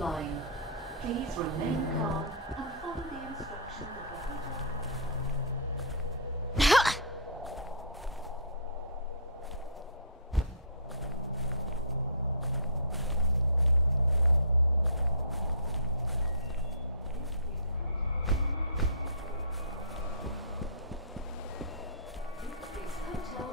offline. Please remain calm and follow the instructions of the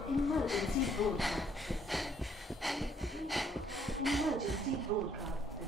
emergency broadcast system. Emergency broadcast system.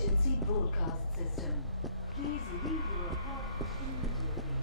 Emergency broadcast system. Please leave your apartment immediately.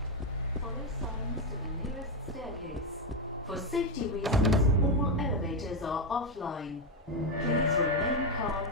Follow signs to the nearest staircase. For safety reasons, all elevators are offline. Please remain calm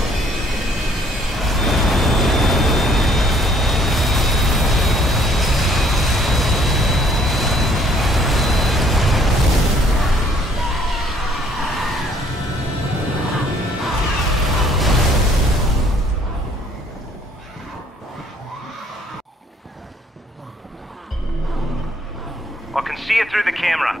I can see you through the camera.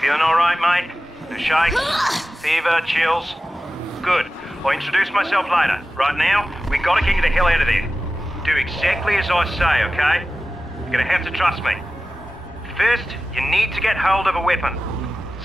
Feeling alright, mate? No shakes? Fever? Chills? Good. I'll introduce myself later. Right now, we gotta get you the hell out of there. Do exactly as I say, okay? You're gonna have to trust me. First, you need to get hold of a weapon.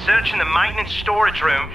Search in the maintenance storage room